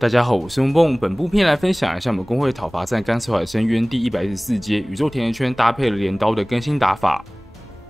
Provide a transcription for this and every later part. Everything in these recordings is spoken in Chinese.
大家好，我是梦蹦。本部片来分享一下我们公会讨伐战甘草海深渊第一百一十四阶宇宙甜甜圈搭配了镰刀的更新打法。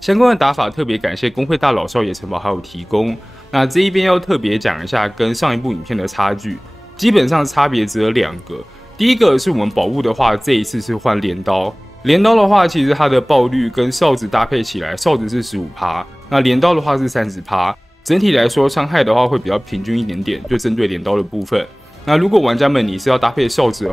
相关的打法特别感谢公会大老少爷城堡还有提供。那这一边要特别讲一下跟上一部影片的差距，基本上差别只有两个。第一个是我们宝物的话，这一次是换镰刀。镰刀的话，其实它的爆率跟哨子搭配起来，哨子是十五趴，那镰刀的话是三十趴。整体来说，伤害的话会比较平均一点点，就针对镰刀的部分。那如果玩家们你是要搭配哨子的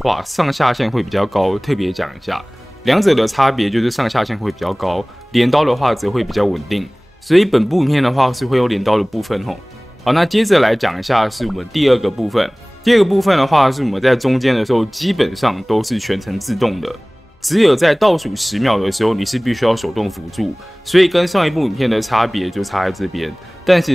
话，上下限会比较高。特别讲一下，两者的差别就是上下限会比较高，镰刀的话则会比较稳定。所以本部影片的话是会有镰刀的部分吼。好，那接着来讲一下是我们第二个部分。第二个部分的话是我们在中间的时候基本上都是全程自动的。只有在倒数十秒的时候，你是必须要手动辅助，所以跟上一部影片的差别就差在这边。但其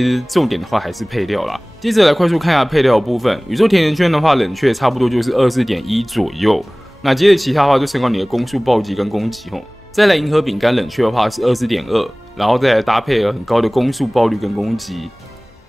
实重点的话还是配料啦。接着来快速看一下配料的部分。宇宙甜甜圈的话，冷却差不多就是二四点一左右。那接着其他的话就升高你的攻速、暴击跟攻击吼。再来银河饼干冷却的话是二四点二，然后再来搭配了很高的攻速、暴率跟攻击。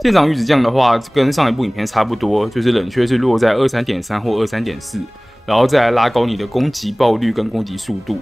舰长玉子酱的话跟上一部影片差不多，就是冷却是落在二三点三或二三点四。然后再来拉高你的攻击爆率跟攻击速度。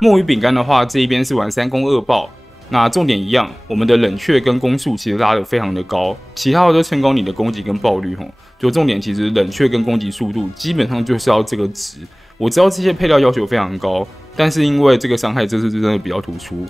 墨鱼饼干的话，这一边是玩三攻二爆，那重点一样，我们的冷却跟攻速其实拉的非常的高，其他的都升高你的攻击跟爆率吼。就重点其实冷却跟攻击速度基本上就是要这个值。我知道这些配料要求非常高，但是因为这个伤害这次是真的比较突出。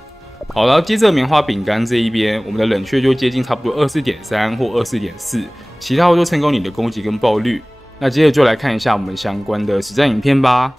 好，然后接着棉花饼干这一边，我们的冷却就接近差不多二四点三或二四点四，其他的都升高你的攻击跟爆率。那接着就来看一下我们相关的实战影片吧。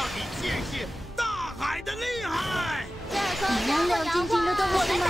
让你见识大海的厉害！你亮亮晶晶的东西吗？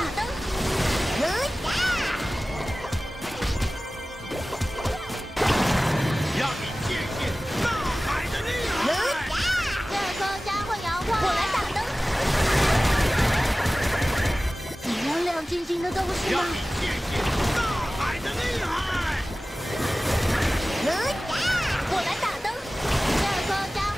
让你见识大海的厉害！这颗家会摇晃，我来打灯。你亮亮晶晶的东西吗？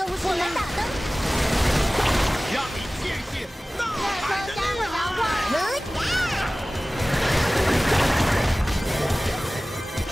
我来打灯。让你见识大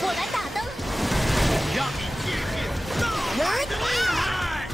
我来打灯。让你见识大海的厉害！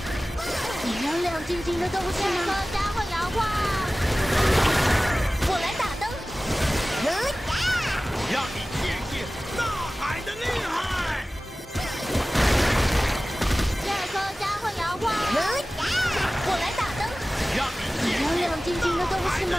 你亮亮晶晶的东西吗？这颗家会摇晃，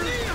厉害！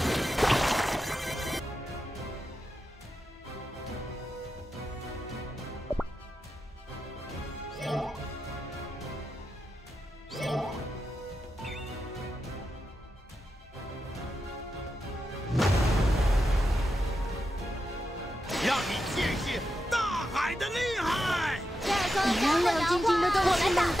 让你见识大海的厉害！这颗家会摇晃，我来打灯。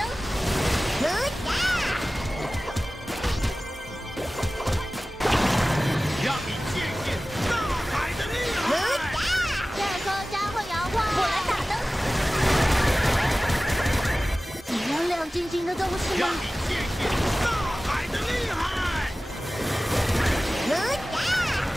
都是吗让？你见识大海的厉害！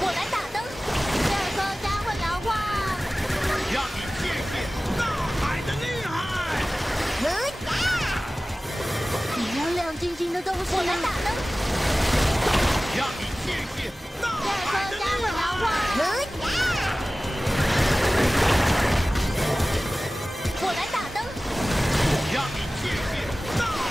我来打灯。这颗家会摇晃，让你见识大海的厉害！你亮亮晶晶的东西？我来打灯。让你见识大这海的颗家会摇！晃，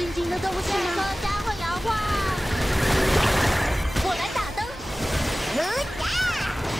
晶晶的东西吗？这颗家会摇晃，我来打灯。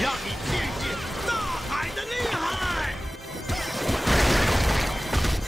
让你见识大海的厉害！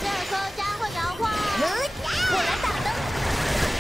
这颗家会摇晃，我来打灯。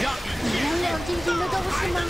让你你亮亮晶晶的东西吗？海的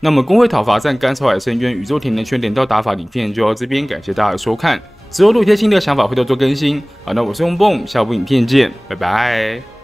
那么工会讨伐战甘草海深渊宇宙甜甜圈连到打法影片就到这边，感谢大家的收看。之后有些新的想法会多做更新。好，那我是用 Boom，，下部影片见，拜拜。